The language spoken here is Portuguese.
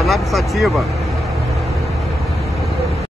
Cannabis sativa.